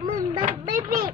Mom, baby.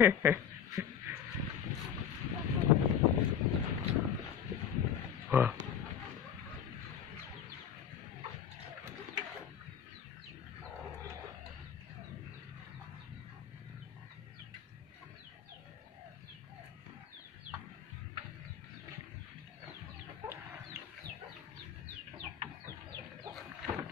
Huh.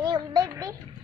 Hey, baby.